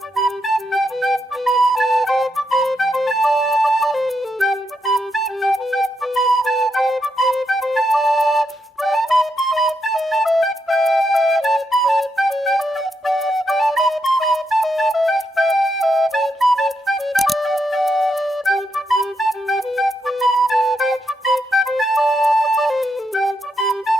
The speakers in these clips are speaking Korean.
Thank you.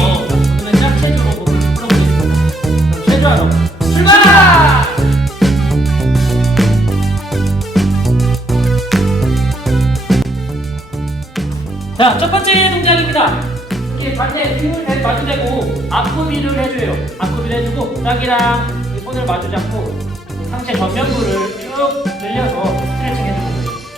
어! 자, 첫 번째 동작입니다. 이렇게 반대 힘을 대- 마주대고 앞구비를 해줘요. 앞구비를 해주고 짝이랑 이 손을 마주 잡고 상체 전면부를 쭉 늘려서 스트레칭 거예요.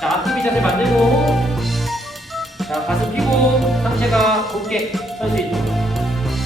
자, 앞구비 자세 만들고 자, 가슴 펴고 상체가 곧게 설 수 있도록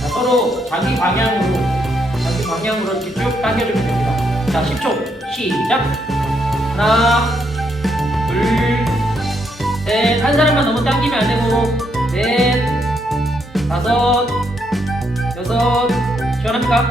자, 서로 자기 방향으로 자기 방향으로 이렇게 쭉 당겨주면 됩니다. 자, 10초 시작. 하나, 둘, 넷, 한 사람만 너무 당기면 안 되고, 넷, 다섯, 여섯, 시원합니까?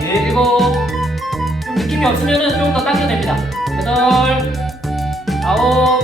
네, 일곱, 좀 느낌이 없으면은 조금 더 당겨도 됩니다. 여덟, 아홉,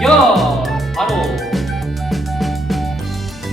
열, 바로.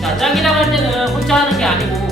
자, 짱이라고 할 때는 혼자 하는 게 아니고,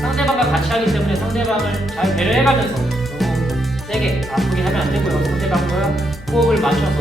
상대방과 같이 하기 때문에 상대방을 잘 배려해가면서 너무 세게 아프게 하면 안 되고요. 상대방과 호흡을 맞춰서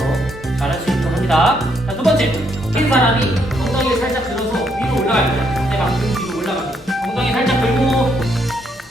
잘할 수 있도록 합니다. 자, 두 번째. 흰 사람이 엉덩이를 살짝 들어서 위로 올라갑니다. 상대방 등 위로 올라갑니다. 엉덩이 살짝 들고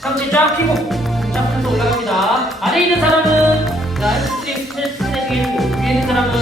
상체 쫙 펴고 쫙 펴서 올라갑니다. 아래 있는 사람은 자, 스트레- 스트레칭 해주고 위에 있는 사람은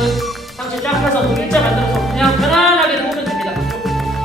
상체 쫙 펴서 눈 일자 만들어서 그냥 편안하게 누우면 됩니다.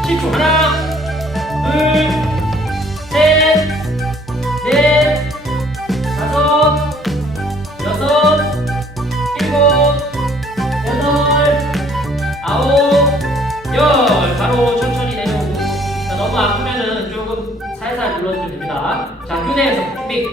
10초. 하나, 둘, 셋, 넷, 다섯, 여섯, 일곱, 여덟, 아홉, 열. 바로 천천히 내려오고. 자, 너무 아프면은 조금 살살 눌러주면 됩니다. 자, 교대에서 준비.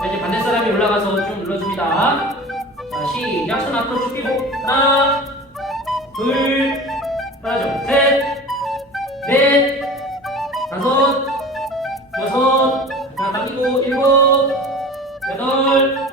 자, 이제 반대 사람이 올라가서 쭉 눌러줍니다. 자, 시작. 손 앞으로 쭉 펴고. 하나, 둘, 하나, 셋, 넷, 다섯, 여섯, 하나 당기고 일곱, 여덟,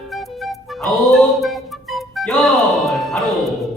아홉, 열 바로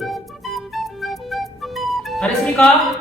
잘했습니까?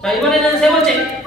자 이번에는 세 번째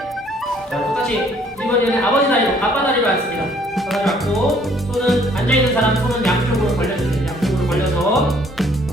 자 똑같이 이번에는 아버지 다리로 아빠 다리로 앉습니다 아빠 다리로 앉고 손은 앉아있는 사람 손은 양쪽으로 벌려주세요 벌려서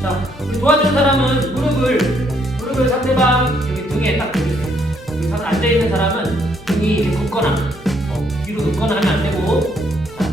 자 도와주는 사람은 무릎을 무릎을 상대방 여기 등에 딱 대주세요 여기 사람 앉아 있는 사람은 등이 이렇게 굽거나 어, 뒤로 눕거나 하면 안 되고 자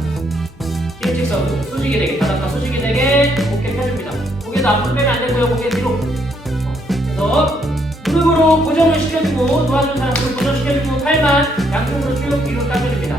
일직선으로 수직이 되게 바닥과 수직이 되게 고개 펴줍니다. 고개도 앞으로 빼면 안 되고요. 고개 뒤로. 어, 그래서 무릎으로 고정을 시켜주고 도와주는 사람 무릎 고정시켜주고 팔만 양쪽으로 쭉 뒤로 당겨줍니다.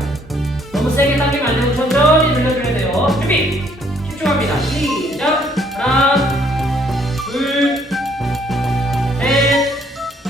너무 세게 당기면 안 되고 천천히 늘려줘야 돼요. 준비! 집중합니다. 시작! 하나,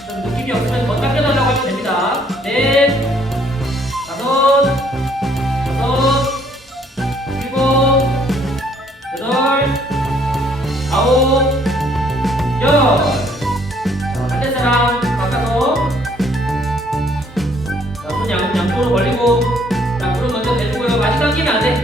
좀 느낌이 없으면 더 당겨달라고 하면 됩니다. 넷, 다섯, 여섯, 일곱, 여덟, 아홉, 열. 자, 반대 사람 바꿔서. 양, 양쪽으로 벌리고. 자, 무릎 먼저 대주고요. 많이 당기면 안 돼.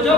뭐죠?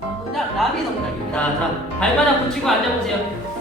아, 그냥 나비 동작입니다. 자, 다 발바닥 붙이고 앉아보세요.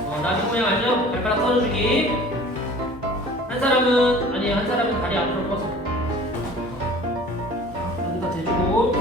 어, 나비 모양 알죠? 발바닥 떨어주기. 한 사람은 아니 한 사람은 다리 앞으로 뻗어. 여기다 대주고.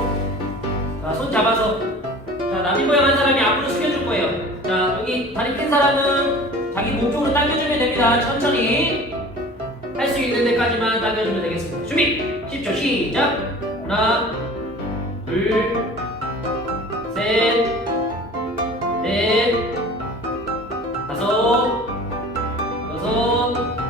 자, 손 잡아서. 자, 나비 모양 한 사람이 앞으로 숙여줄 거예요. 자, 여기 다리 핀 사람은 자기 목 쪽으로 당겨주면 됩니다. 천천히. 할 수 있는 데까지만 당겨주면 되겠습니다. 준비! 10초 시작! 하나, 둘, 셋,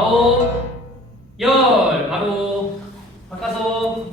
아홉, 열. 바로 바꿔서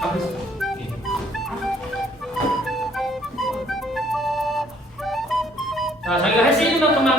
앞에서. 예. 자, 자기가 할 수 있는 만큼만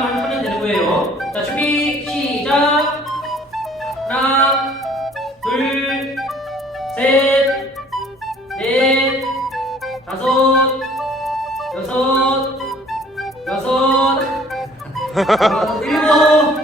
일곱,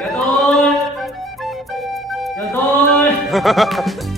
여덟, 여덟,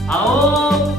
아홉.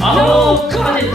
아홉, 아니,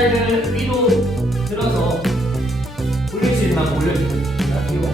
한 다리를 위로 들어서 올릴 수 있는 만큼. 자, 위로.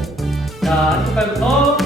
자, 한쪽 발부터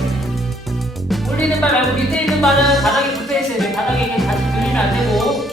올리는 발 말고 밑에 있는 발은 바닥에 붙어 있어야 돼요. 바닥에 이렇게 다시 들리면 안 되고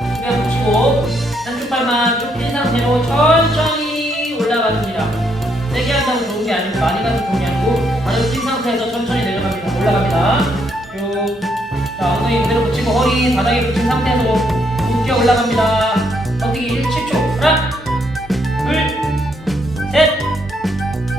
그냥 붙이고 한쪽 발만 좀핀 상태로 천천히 올라가줍니다. 세게 한다고 좋은 게 아니고 많이 가도 좋은 게 아니고 발을 핀 상태에서 천천히 내려갑니다. 올라갑니다. 쭉. 자, 엉덩이 그대로 붙이고 허리 바닥에 붙인 상태에서 웃겨 올라갑니다. 버티기 7초. 하나, 둘, 셋,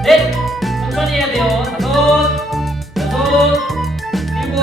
넷. 천천히 해야 돼요. 다섯, 여섯, 일곱,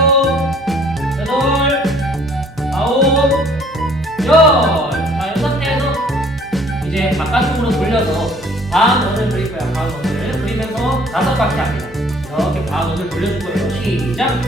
여덟, 아홉, 열. 자, 이 상태에서 이제 바깥쪽으로 돌려서 방언을 그릴 거야. 방언을 그리면서 다섯 바퀴 합니다. 이렇게 방언을 돌려줄 거예요. 시작.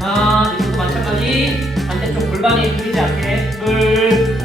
하나, 이것도 마찬가지. 반대쪽 골반이 들리지 않게. 둘,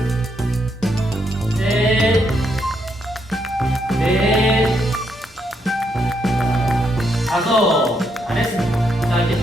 다섯. 잘했습니다. 자, 이제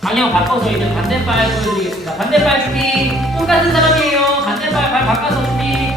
방향 바꿔서 이제 반대발 보여드리겠습니다. 반대발 준비. 똑같은 사람이에요. 반대발 발 바꿔서 준비.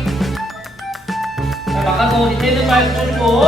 발 바꿔서 밑에 있는 발 붙여주고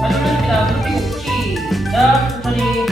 발 돌려줍니다. 그리고 시작. 천천히.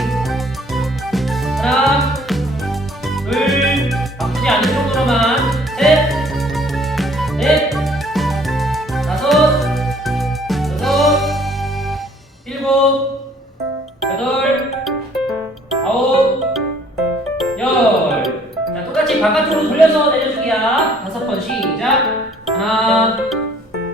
하나, 둘, 바쁘지 않은 정도로만.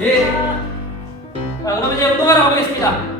예. 자, 그러면 이제 운동하러 가보겠습니다.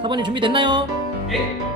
사번님 준비됐나요? 예.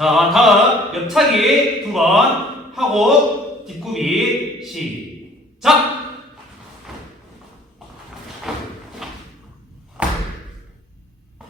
자, 다음 옆차기 두 번 하고 뒷구비 시작!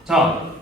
자,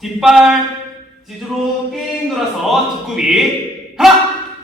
뒷발 뒤로 삥 돌아서 뒷구비 하나!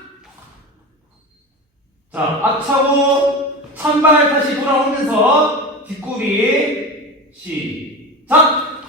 자, 앞차고 찬발 다시 돌아오면서 뒷구비 시작!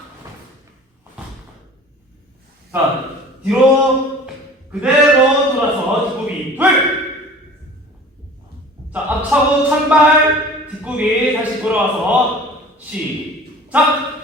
자, 뒤로 그대로 돌아서 뒷굽이 풀. 자 앞차고 찬발 뒷굽이 다시 돌아와서 시작.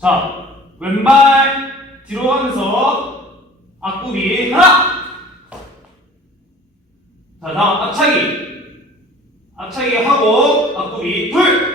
자 왼발 뒤로 가면서 앞굽이 하나. 자 다음 앞차기. 앞차기 하고 앞굽이 둘.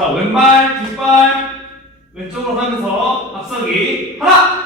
자, 왼발, 뒷발, 왼쪽으로 가면서 앞서기. 하나!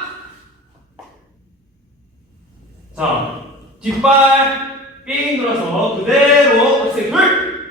자, 뒷발, 삥 돌아서 그대로 앞서기. 둘!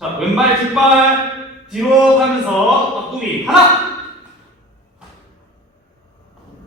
자, 왼발, 뒷발, 뒤로 가면서 앞구미. 하나!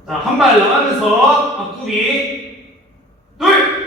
자, 한 발 나가면서 앞구미. 둘!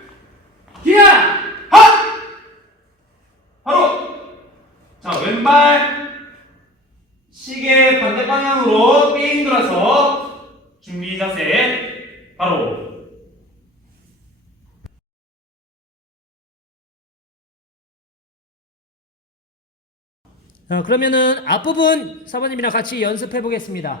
자, 그러면은 앞부분 사모님이랑 같이 연습해 보겠습니다.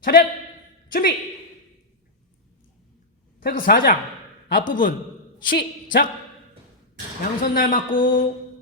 차렷! 준비! 태극 4장 앞부분 시작! 양손 날 맞고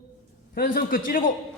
편손 끝 찌르고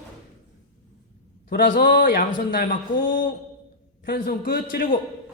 돌아서 양손 날 맞고 편손 끝 찌르고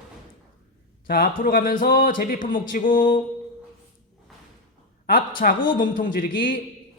자 앞으로 가면서 제비품 치고 앞 차고 몸통 지르기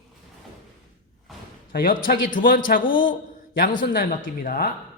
자 옆차기 두 번 차고 양손 날 맞기입니다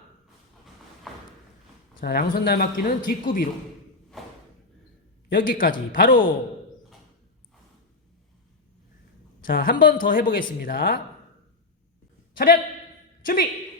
자 양손 날 맞기는 뒷구비로 여기까지 바로 자, 한 번 더 해보겠습니다. 차렷! 준비!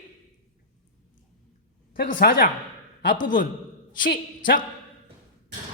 태극 4장 앞부분 시작!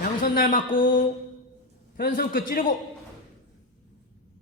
양손 날 맞고 편손 끝 찌르고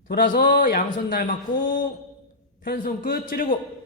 돌아서 양손 날 맞고 편손 끝 찌르고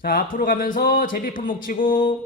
자 앞으로 가면서 제비품 치고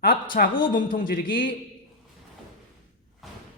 앞 차고 몸통 지르기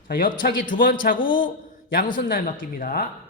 자 옆 차기 두 번 차고 양손 날 맞기입니다.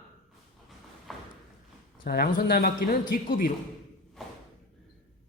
자, 양손 날 맞기는 뒷구비로.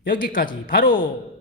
여기까지 바로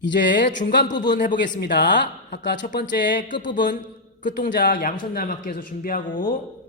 이제 중간 부분 해보겠습니다. 아까 첫 번째 끝 부분 끝 동작 양손 날 맞기 해서 준비하고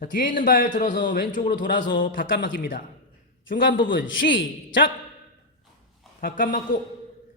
자, 뒤에 있는 발 들어서 왼쪽으로 돌아서 바깥 맞기입니다. 중간 부분 시작! 바깥 맞고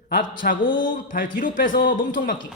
앞 차고 발 뒤로 빼서 몸통 맞기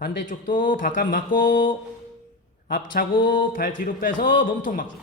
반대쪽도 바깥 맞고 앞 차고 발 뒤로 빼서 몸통 맞기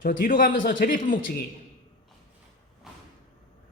저 뒤로 가면서 제비 품 목치기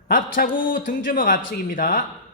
앞 차고 등주먹 앞치기입니다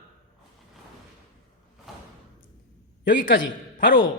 여기까지 바로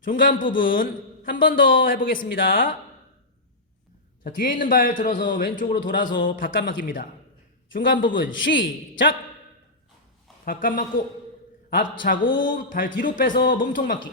중간 부분 한 번 더 해보겠습니다 자, 뒤에 있는 발 들어서 왼쪽으로 돌아서 바깥 맞기입니다. 중간 부분 시작! 바깥 맞고 앞 차고 발 뒤로 빼서 몸통 맞기.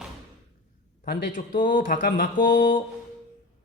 반대쪽도 바깥 맞고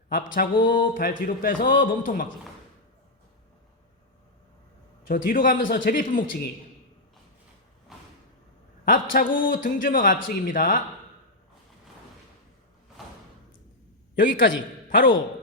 앞 차고 발 뒤로 빼서 몸통 맞기. 저 뒤로 가면서 제비품 목치기. 앞 차고 등주먹 앞치기입니다. 여기까지 바로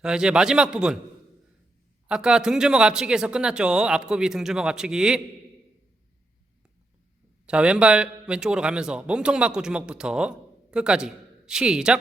자, 이제 마지막 부분. 아까 등주먹 앞치기에서 끝났죠. 앞굽이 등주먹 앞치기. 자, 왼발 왼쪽으로 가면서 몸통 맞고 주먹부터 끝까지. 시작.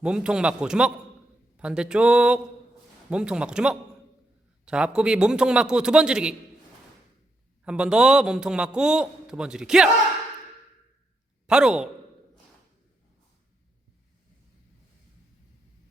몸통 맞고 주먹. 반대쪽 몸통 맞고 주먹. 자, 앞굽이 몸통 맞고 두 번 지르기. 한 번 더 몸통 맞고 두 번 지르기. 기야! 바로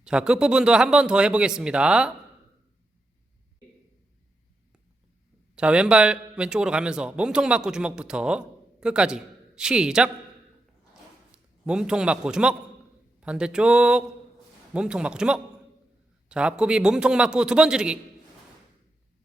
자, 끝부분도 한 번 더 해보겠습니다. 자, 왼발 왼쪽으로 가면서 몸통 맞고 주먹부터 끝까지 시작. 몸통 맞고 주먹. 반대쪽 몸통 맞고 주먹. 자, 앞굽이 몸통 맞고 두 번 지르기.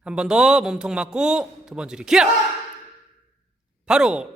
한 번 더 몸통 맞고 두 번 지르기. 기야! 바로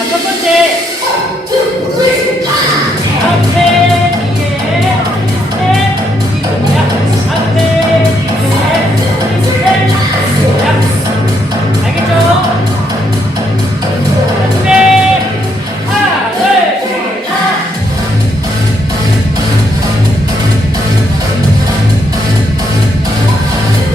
자, 첫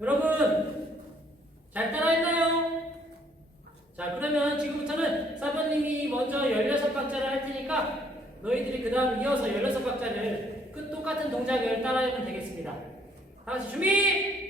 여러분 잘 따라했나요? 자 그러면 지금부터는 사번님이 먼저 16박자를 할 테니까 너희들이 그 다음 이어서 16박자를 그 똑같은 동작을 따라하면 되겠습니다. 다 같이 준비!